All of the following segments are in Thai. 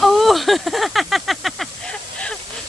โอ้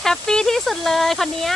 แฮปปี้ที่สุดเลยคนนี้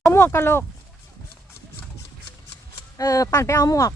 เอาหมวกกันลูก เออ ปั่นไปเอาหมวก ม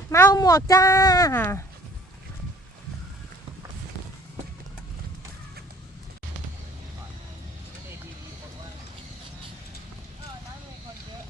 า เอาหมวกจ้า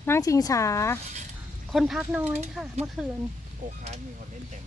นั่งชิงช้า คนพักน้อยค่ะ เมื่อคืน โกคาร์ทมีคนเล่นเต็ม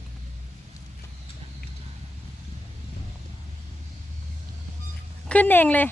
ขึ้นเองเลย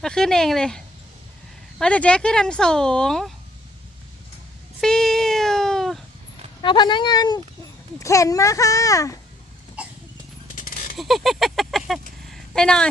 ก็ขึ้นเองเลยเอาแต่เจ๊ขึ้นอันสูงฟิว เอาพนักงานเข็นมาค่ะ ไปหน่อย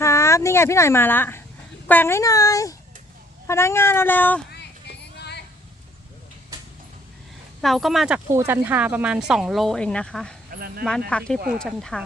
ครับนี่ไงพี่หน่อยมาละแกว่งให้หน่อย พนักงานเราเร็วเราก็มาจากภูจันทาประมาณ 2 โลเองนะคะ บ้านพักที่ภูจันทา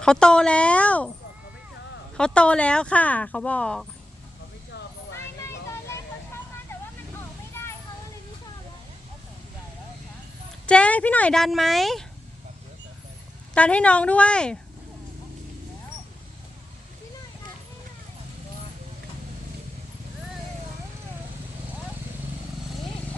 เขาโตแล้ว เขาโตแล้วค่ะ เขาบอกเจ๊พี่หน่อยดันไหมดันให้น้องด้วย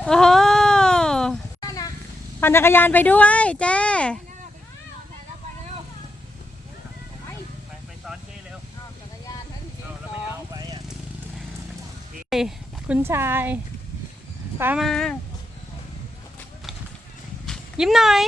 โอ้โหปั่นจักรยานไปด้วยเจ๊ ไปไปซ้อนเจ้เร็วเอาจักรยานทั้งทีเราไม่เอาไปอะ คุณชายป้ามา ยิ้มหน่อย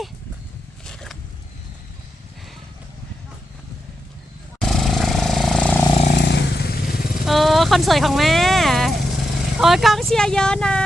เออ คนสวยของแม่ โอ้ยกองเชียร์เยอะนะ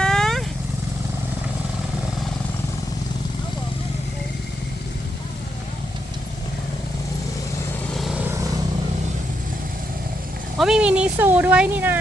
โอ้มีมินิซูด้วยนี่นะ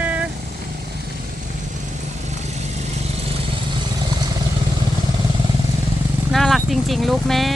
น่า รักจริง ๆ ลูกแม่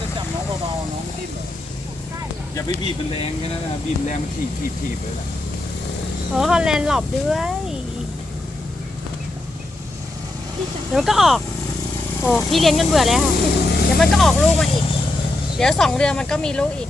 จะจับน้องเบาๆน้องดิ้นเหรออย่าไปบีบมันแรงแค่นั้นนะบีบแรงมันถีบถีบถีบเลยล่ะโอ้ฮอลแลนด์หลบด้วยเดี๋ยวมันก็ออก โอ้พี่เลี้ยงจนเบื่อแล้ว เดี๋ยวมันก็ออกลูกมาอีก เดี๋ยวสองเดือนมันก็มีลูกอีก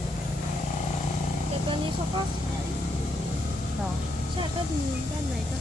แต่ตัวนี้เขาก็หรอใช่ก็มีด้านในก็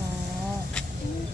อ๋อนี่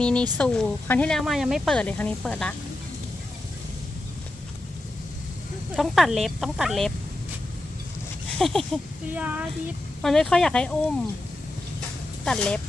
มีนิสูครั้งที่แล้วมายังไม่เปิดเลยครั้งนี้เปิดละ ต้องตัดเล็บต้องตัดเล็บยาดิบมันไม่ค่อยอยากให้อุ้ม ตัดเล็บ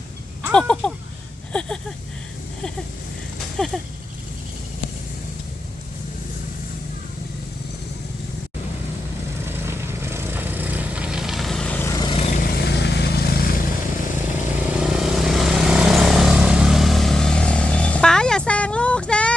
ป้าอย่าแซงลูกเด้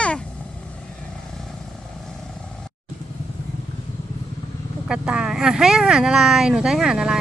ตุ๊กตาอะให้อาหารอะไร หนูจะให้อาหารอะไร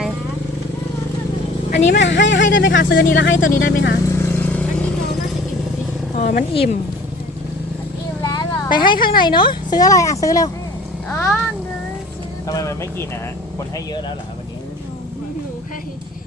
อันนี้มาให้ให้ได้ไหมคะ ซื้ออันนี้แล้วให้ตัวนี้ได้ไหมคะ อันนี้น้องน่าจะอิ่มดิอ๋อ มันอิ่ม อิ่มแล้วเหรอไปให้ข้างในเนาะ ซื้ออะไรอะซื้อเร็ว อ๋อหนูซื้อทำไมมันไม่กินนะฮะ คนให้เยอะแล้วเหรอวันนี้หนูให้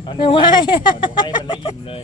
เอาหนูให้เอาหนูให้มันเลยอิ่มเลย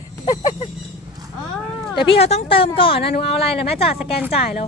อ๋อเดี๋ยวพี่เขาต้องเติมก่อนนะ หนูเอาอะไรเลยแม่จ่าสแกนจ่ายเร็ว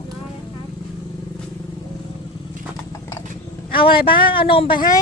เอาอะไรบ้าง เอานมไปให้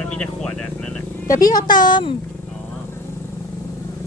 มันมีแต่ขวดอะนั่นน่ะเดี๋ยวพี่เขาเติม อ๋อ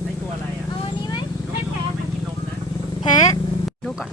ให้ตัวอะไรอะเอาอันนี้ไหมให้แพ้ไม่กินนมนะแพ้ดูก่อน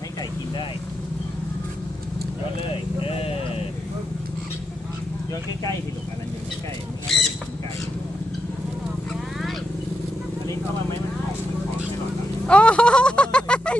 ให้ไก่กินได้โยนเลยเออโยนใกล้ๆสิลูกอันนั้นโยนใกล้ๆไม่งั้นมันจะกินไก่อันนี้เข้ามาไหมมันของของไม่หรอกครับโอ้โห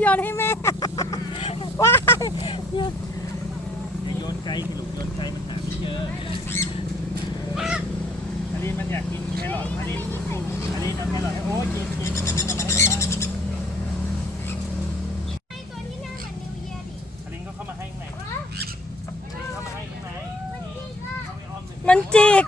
โยนให้แม่ว้าย ให้โยนไกลสิลูกโยนไกลมันหาไม่เจออันนี้มันอยากกินแครอทอันนี้อันนี้ทำแครอทให้โอ้ยกินกินทำไมให้กับบ้าน ให้ตัวที่หน้าเหมือนนิวเยียร์ดิ อ มันจิก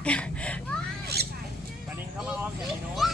ประเด็นเขามาอ้อมจากไอ้โน้น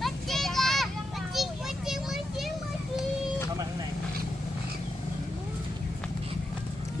มันจริงอะมันจริงมันจริงมันจริงมันจริง เข้ามาข้างใน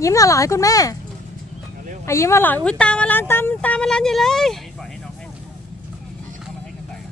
ยิ้มหล่ อๆให้คุณแม่เอาเร็วอะยิ้มหล่อๆอุ้ยตามมาลันตามตามมาลันอยู่เลยอันนี้ปล่อยให้น้องให้เข้ามาให้กระต่ายนะ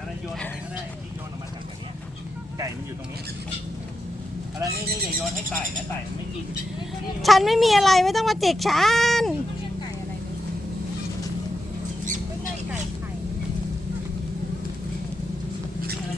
อะไรโยนออกไปก็ได้ที่โยนออกมาจากแบบเนี้ยไก่มันอยู่ตรงนี้อะไรนี่นี่อย่าโยนให้ไก่นะไก่มันไม่กินนี่ฉันไม่มีอะไรไม่ต้องมาจิกฉัน อะไร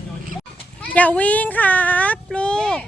โยน อย่าวิ่งครับ ลูก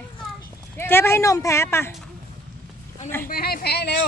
เจ๊ไปให้นมแพ้ปะเอานมไปให้แพ้เร็ว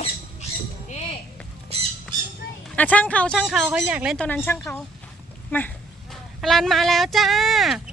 นี่อะช่างเขาช่างเขาเขาอยากเล่นตัวนั้นช่างเขามาอลันมาแล้วจ้า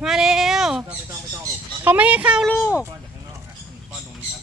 มาเร็วไม่ต้องไม่ต้องลูกเขาไม่ให้เข้าลูกป้อนจากข้างนอกอะอืมป้อนตรงนี้ครับ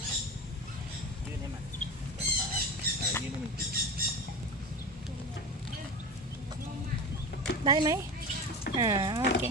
ยื่นให้มันเปิดฝาอ่ายื่นให้มันกินได้ไหมอ่าโอเค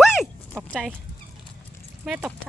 ว้ายตกใจ แม่ตกใจ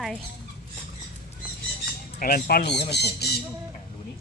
อารันป้อนรูให้มันสูงขึ้นนิดนึงอ่ารูนี้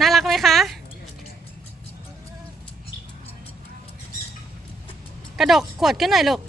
น่ารักไหมคะ กระดกขวดขึ้นหน่อยลูก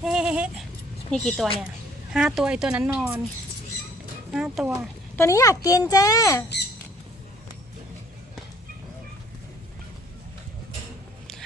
เฮ้ๆมีกี่ตัวเนี่ยห้าตัวไอตัวนั้นนอนห้าตัว ตัวนี้อยากกินเจ้อ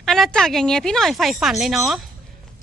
า ณาจักรอย่างเงี้ยพี่หน่อยใฝ่ฝันเลยเนาะ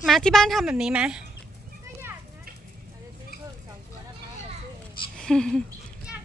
มาที่บ้านทำแบบนี้ไหม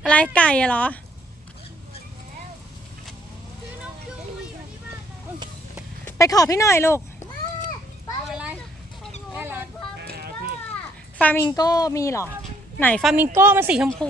อะไรไก่อะเหรอ ไปขอพี่หน่อยลูกฟามิงโก้มีเหรอ ไหนฟามิงโก้มันสีชมพู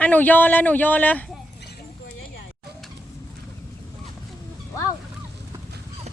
อะหนูโยนแล้วหนูโยนเลยว้าว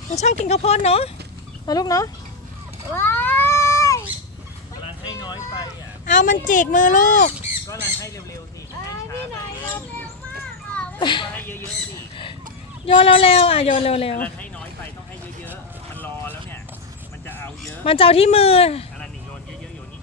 มันชอบกินข้าวโพดเนาะเอาลูกเนาะว้ายอารันให้น้อยไปอะ เอามันจิกมือลูก ก็รันให้เร็วๆสิให้ช้าพี่ไปนายเร็วมากอะก็ให้เยอะๆสิโยนเร็วๆอะโยนเร็วอารันให้น้อยไปต้องให้เยอะๆ มันรอแล้วเนี่ย มันจะเอาเยอะๆ มันจะเอาที่มืออารันนี่โยนเยอะๆโยนนี่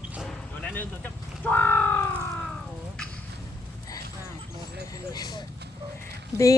โยนนั้นหนึงสองจับดี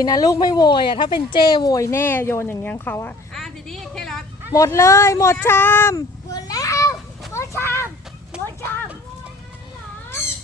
นะลูกไม่โวยอะ ถ้าเป็นเจ้โวยแน่โยนอย่างเงี้ยเขาอะอะทีนี้แค่รอทหมดเลย หมดชาม หมดแล้วหมดชามหมดชาม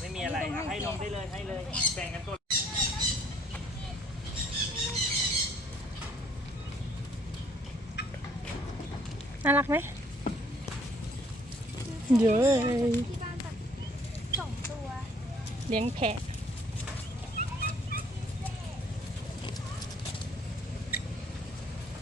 ไม่มีอะไรอะให้นมได้เลยให้เลยแบ่งกันตัวน่ารักไหมเยอะที่บ้านแบบสองตัวเลี้ยงแพะ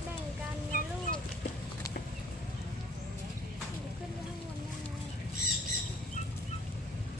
แบ่งกันนะลูกขึ้นไปข้างบนได้ไหม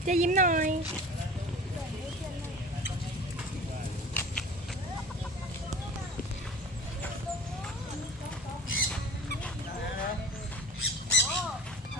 เจะยิ้มหน่อยแบ่งให้เพื่อนหน่อย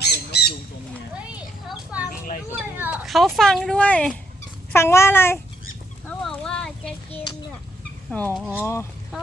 เป็นนกยูงตัวเมียเฮ้ยเขาฟังด้วยอะเขาฟังด้วย ฟังว่าอะไร เขาบอกว่าจะกินอะ อ๋อเขา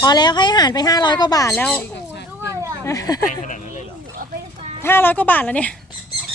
พอแล้วให้อาหารไป500กว่าบาทแล้วขู่ด้วยอะ แพงขนาดนั้นเลยเหรอเอาไปฟ้า500กว่าบาทแล้วเนี่ย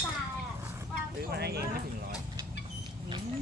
ตายอะวาง ซื้อมาให้เองไม่ถึงร้อย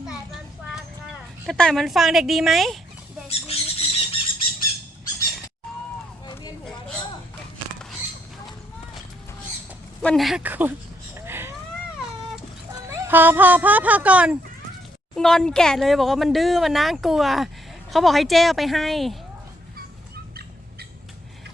แต่มันฟังอะ กระต่ายมันฟังเด็กดีไหมมันน่ากลัวพอพอพ่อพอก่อน งอนแกะเลยบอกว่ามันดื้อมันน่ากลัว เขาบอกให้เจ้เอาไปให้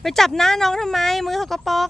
ไปจับหน้าน้องทำไม มือเขาก็ปอก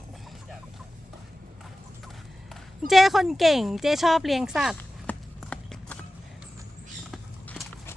เจ้คนเก่ง เจ้ชอบเลี้ยงสัตว์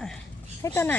อะ ให้ตัวไหน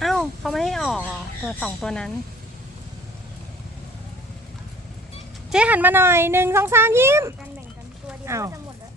เอ้าเขาไม่ให้ออกเหรอตัวสองตัวนั้น เจ๊หันมาหน่อยหนึ่งสองสามยิ้ม กันแบ่งกันตัวเดียวอ้าวก็จะหมดแล้ว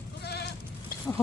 โอ้โห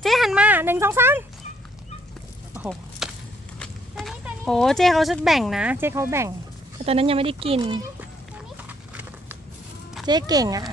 เจ๊หันมาหนึ่งสองสามโอ้โหตัวนี้ตัวนี้โอ้เจ๊เขาจะแบ่งนะ เจ๊เขาแบ่งแต่ตอนนั้นยังไม่ได้กิน เจ๊เก่งอะ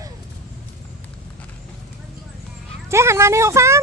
เจ๊หันมาหนึ่งสองสาม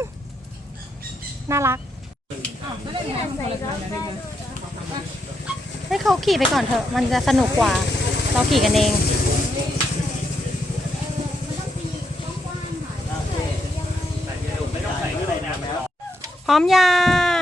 น่ารักให้เขาขี่ไปก่อนเถอะ มันจะสนุกกว่า เราขี่กันเองพร้อมยั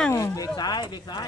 งเบรกซ้ายเบรกซ้าย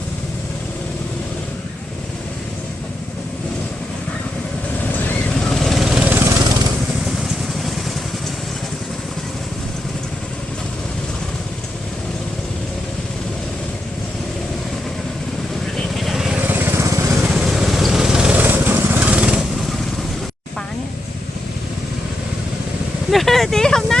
ดูสิทำหน้า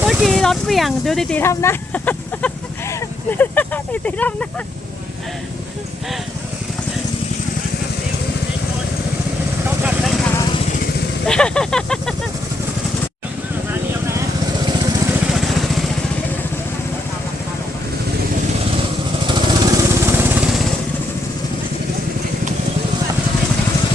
เมื่อกี้รถเหวี่ยง ดูติติทำหน้าติติทำหน้าต้องกลับได้ครับมาเดียวนะ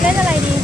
เล่นอะไรดี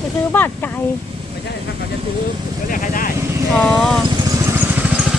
จะซื้อบัตรไก่ ไม่ใช่ถ้าเขาจะซื้อก็เรียกให้ได้ อ๋อ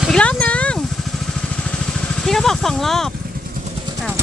อีกรอบนึงที่เขาบอกสองรอบอ้าว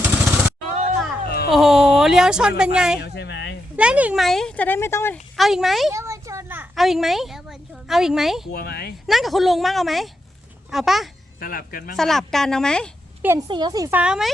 โอ้โห เลี้ยว ชนเป็นไง ใช่ไหมเล่นอีกไหม จะได้ไม่ต้อง เอาอีกไหมเลี้ยวชนอะเอาอีกไหมเลี้ยวชนเอาอีกไหม กลัวไหมนั่งกับคุณลุงมั่งเอาไหม เอาปะสลับกันบ้างไหมสลับกันเอาไหม เปลี่ยนสีเอาสีฟ้าไหม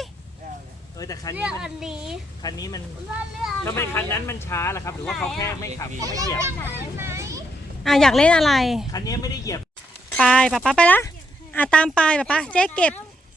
เออแต่คันเลืนี้อกมัอันนี้คันนี้มันว่าเลือกทำไมคันนั้นมันช้าล่ะครับ หรือว่าเขาแค่ไม่ขับไม่เหยียบ อะอยากเล่นอะไร คันนี้ไม่ได้เหยียบ ไปป๊าป๊าไปละ อะตามไปป๊าป๊าเจ๊เก็บ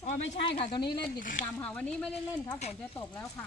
อ๋อไม่ใช่ค่ะตอนนี้เล่นกิจกรรมค่ะ วันนี้ไม่ได้เล่นครับฝนจะตกแล้วค่ะ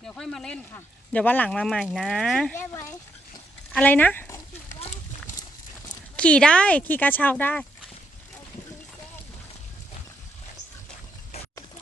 เดี๋ยวค่อยมาเล่นค่ะ เดี๋ยววันหลังมาใหม่นะ ได้ไหมอะไรนะ ขี่ได้ขี่กระเช้าได้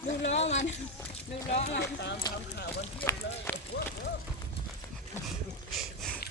ดูล้อมัน ดูล้อมัน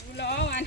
ดูล้อมัน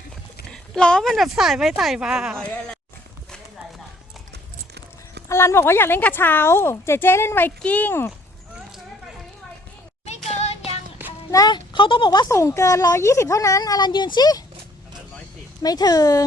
ล้อมันแบบสายไปสายมาอลันบอกว่าอยากเล่นกระเช้า เจเจเล่นไวกิ้ง นะเขาต้องบอกว่าสูงเกิน 120 เท่านั้นอลันยืนสิอันนั้นร้อยสิบไม่ถึง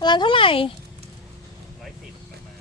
อลันเท่าไหร่ร้อยสิบประมาณ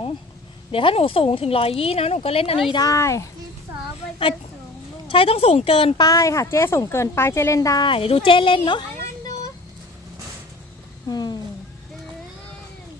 112เดี๋ยวถ้าหนูสูงถึง120นะหนูก็เล่นอันนี้ได้สิบสองมันอะจะสูงลูกใช่ต้องสูงเกินป้ายค่ะ เจ๊สูงเกินป้ายเจ๊เล่นได้เดี๋ยวดูเจ๊เล่นเนาะอันนั้นดูอืมตื้อ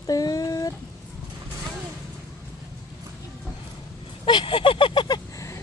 ตืด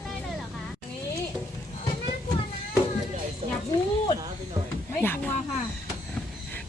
ได้เลยเหรอคะ นี้ น่ากลัวนะ อย่าพูด ไม่กลัวค่ะ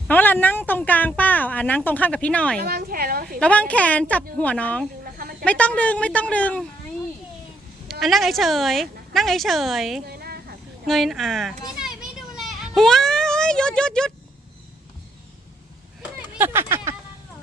น้องอลันนั่งตรงกลางเปล่าอะนั่งตรงข้ามกับพี่หน่อย ระวังแขนระวังศีรษะระวังแขนจับหัวน้อง ดึงนะคะมันจะไม่ต้องดึงไม่ต้องดึง ไม่อะนั่งเฉยๆนั่งเฉยเงยหน้าค่ะพี่ๆเงยอ่าพี่หน่อยไม่ดูแลอะไรหัวเอ้ยหยุดหยุดหยุดพี่หน่อยไม่ดูแลอะไรเหรอ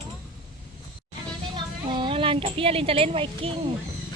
อันนี้ไม่ร้องนะอ๋ออลันกับพี่อลินจะเล่นไวกิ้ง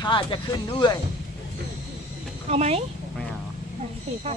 ข้าจะขึ้นด้วย เอาไหมไม่เอาถือค่ะ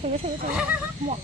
ถือถือถือ หมวก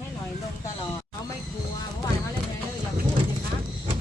ให้หน่อยลงตลอดเขาไม่กลัวเมื่อวานเขาเล่นไงอย่าพูดสิคะ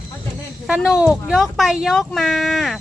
เขาจะเล่นคือสนุกโยกไปโยกมา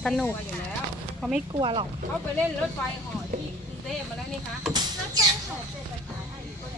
สนุกอยู่แล้วเขาไม่กลัวหรอกเขาไปเล่นรถไฟเหอที่กรุงเทพมาแล้วนี่คะ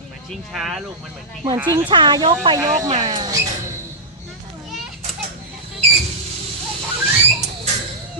เหมือนชิงช้าลูกมันเหมือนเหมือนชิงช้าโยกไปโยกมา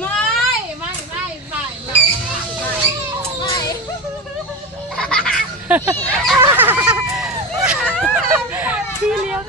ไม่ไม่ไม่ไม่ไม่ไม่พี่เลี้ยง ห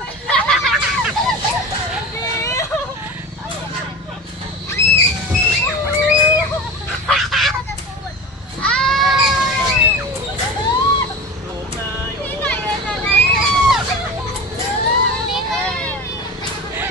ลุมเลย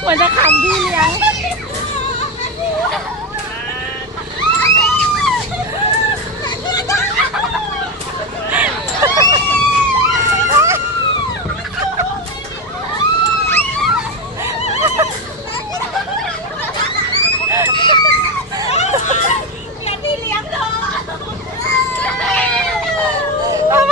เหมือนจะขำพี่เลี้ยง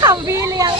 ขำพี่เลี้ยง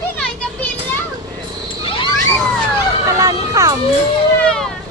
พี่หน่อยจะบินแล้วกำลังขำ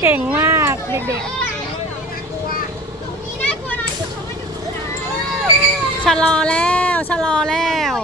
เก่งมากเด็กนี่น่ากลัวนะถึงเขาไม่ถึงนะ ๆ ชะลอแล้วชะลอแล้ว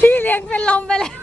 พี่เลี้ยงเป็นลมไปแล้ว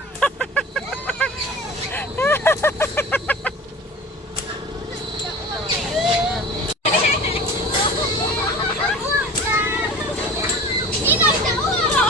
นี่หน่อยจะอ้วกเหรอ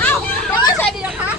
เอ้าแล้วก็ใส่ดีนะคะ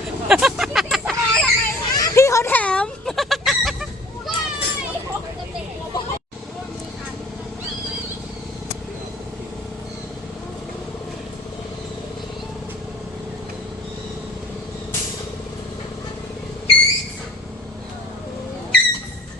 พี่เขาแถม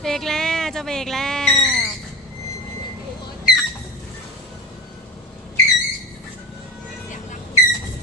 เบรกแล้วจะเบรกแล้ว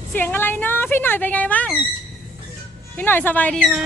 เสียงอะไรเนาะพี่หน่อยเป็นไงบ้าง พี่หน่อย สบายดีไหม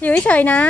อยู่เฉยๆนะ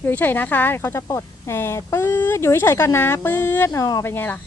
อยู่เฉยๆนะคะเดี๋ยวเขาจะปลดแหมปื๊ดอยู่เฉยๆก่อนนะปื๊ดอ๋อเป็นไงล่ะ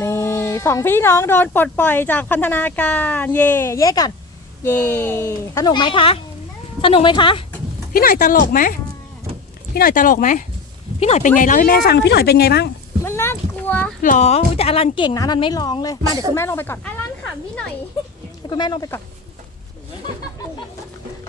นี่สองพี่น้องโดนปลดปล่อยจากพันธนาการเย่เย่ก่อนเย่สนุกไหมคะ สนุกไหมคะ พี่หน่อยตลกไหมพี่หน่อยตลกไหมพี่หน่อยเป็นไงเล่าให้แม่ฟังพี่หน่อยเป็นไงบ้างมันน่ากลัวหรออุ๊ยแต่อลันเก่งนะอลันไม่ร้องเลยมาเดี๋ยวคุณแม่ลงไปก่อนอารันขำพี่หน่อยเดี๋ยวคุณแม่ลงไปก่อน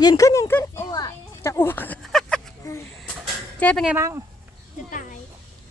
ยืนขึ้นยืนขึ้น อ้วกจะอ้วก เจ๊เป็นไงบ้าง จะตาย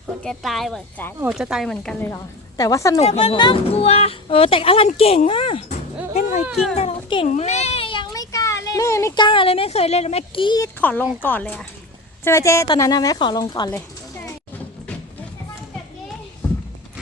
ผมจะตายเหมือนกัน โอ้จะตายเหมือนกันเลยเหรอ แต่ว่าสนุกแต่มันเห็นน่าว่ากลัวเออแต่อลันเก่งอะเล่นไวกิ้งได้แล้วเก่งมาก แม่ยังไม่กล้าเล่นแม่ไม่กล้าเลยไม่เคยเล่นแล้วแม่กรี๊ดขอลงก่อนเลยอะใช่ไหมเจ๊ตอนนั้นนะแม่ขอลงก่อนเลย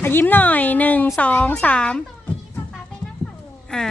อะยิ้มหน่อยหนึ่งสองสามป๊าไปนั่งฝั่งนู้นอ่า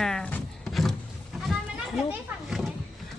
อารันมานั่งได้ฝั่งนี้ไหม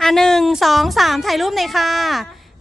อะหนึ่งสองสามถ่ายรูปหน่อยค่ะ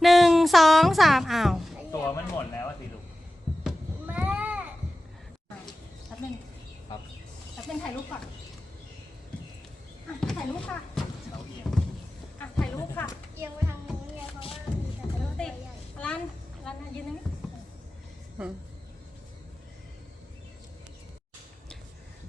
หนึ่งสองสามอ้าวตัวมันหมดแล้วอะสิลูกแม่แป๊บนึงครับแป๊บนึงถ่ายรูปก่อนอะถ่ายรูปค่ะเราเอียงอะถ่ายรูปค่ะเอียงไปทางนู้นไงเพราะว่ามีแต่ตัวใหญ่รันรันอะยืนตรงนี้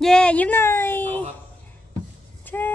เย่ยิ้มหน่อย เช่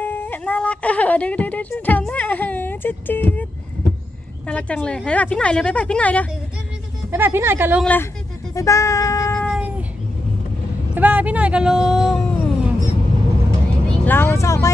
น่ารักเออดูดูดูดูทำหน้าเออจืดจืดน่ารักจังเลยไปแบบพี่หน่อยเลยไปแบบพี่หน่อยเลยไปไปพี่หน่อยกับลุงเลยบ๊ายบายบ๊ายบายพี่หน่อยกับลุงเราจะออกไป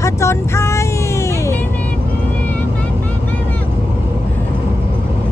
ผจญภัย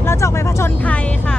เราจะออกไปผจญภัยค่ะ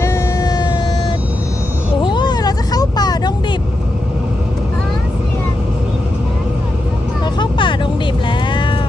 จืดโอ้โห เราจะเข้าป่าดงดิบ เราเข้าป่าดงดิบแล้ว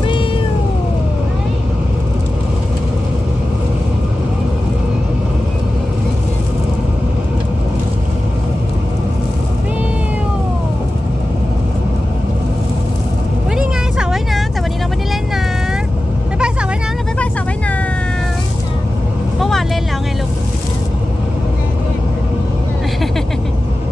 ฟิว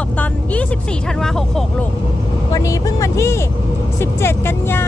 66 ลูก วันนี้เพิ่งวันที่ 17 กันยา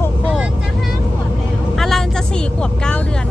มันจะห้าขวบแล้ว66อารันจะ 4 ขวบ 9 เดือน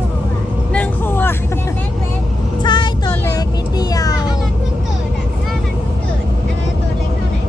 หนึ่งขวบ มันจะเล็กเล็กใช่ตัวเล็กนิดเดียวถ้าอันนั้นเพิ่งเกิดอะถ้าอันนั้นเพิ่งเกิดอันนั้นตัวเล็กเท่าไหร่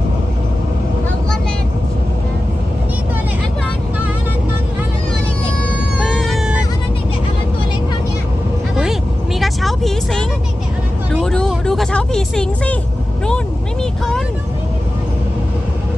เราก็เล่นนี่ตัวเล็กอันนั้นตอนอันนั้นตอนอันนั้นตัวเด็กๆปืนอันนั้นเด็กๆอันนั้นตัวเล็กเท่าเนี้ยอันนั้นอุ้ยมีกระเช้าผีสิง อันนั้นเด็กๆอันนั้นตัวเล็กดูดูดูกระเช้าผีสิงสิ นู่นไม่มีคน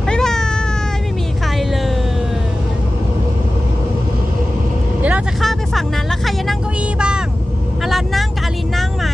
บายบายไม่มีใครเลย เดี๋ยวเราจะข้ามไปฝั่งนั้นแล้วใครจะนั่งเก้าอี้บ้างอารันนั่งกับอารินนั่งไหม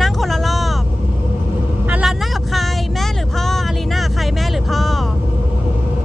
นั่งคนละรอบอารันนั่งกับใครแม่หรือพ่ออารินนั่งกับใครแม่หรือพ่อ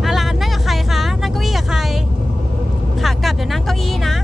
อารันนั่งกับใครคะนั่งเก้าอี้กับใครขากลับเดี๋ยวนั่งเก้าอี้นะ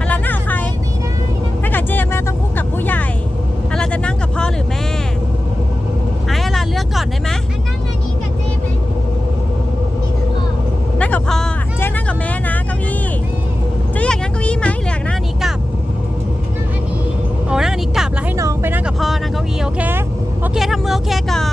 อารันนั่งกับใครไม่ได้นะถ้ากับเจแม่ต้องพูดกับผู้ใหญ่อารันจะนั่งกับพ่อหรือแม่ ไอ้อารันเลือกก่อนได้ไหมอันนั่งอันนี้กับเจ้ไหมนี่คือพ่อนั่งกับพ่ออะเจนั่งกับแม่นะเก้าอี้เจอยากนั่งเก้าอี้ไหมหรืออยากนั่งอันนี้กลับนั่งอันนี้โอ้นั่งอันนี้กลับแล้วให้น้องไปนั่งกับพ่อนั่งเก้าอี้โอเค โอเคทำมือโอเคก่อ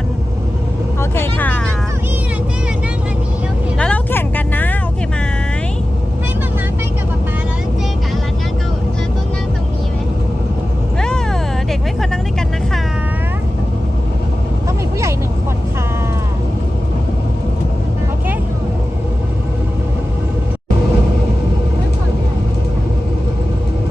น โอเคค่ะนั่งเก้าอี้นะเจ้จะนั่งอันนี้โอเคแล้วเราแข่งกัน